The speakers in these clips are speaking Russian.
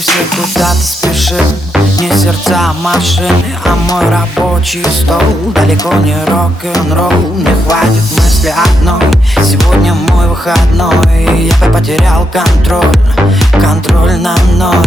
все куда-то спешим Не сердца машины, а мой рабочий стол. Далеко не рок-н-ролл, не хватит мысли одной. Сегодня мой выходной, я потерял контроль. Контроль на мной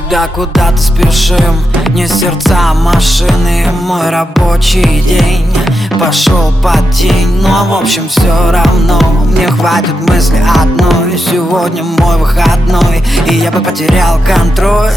Всегда куда-то спешим, не сердца, а машины Мой рабочий день. Пошел под тень Но в общем все равно, мне хватит мысли одной Сегодня мой выходной, и я бы потерял контроль.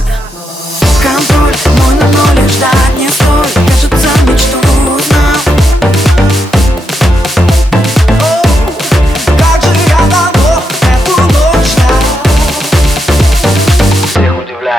Контроль мой на ноль, ждать не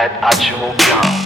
Actual you.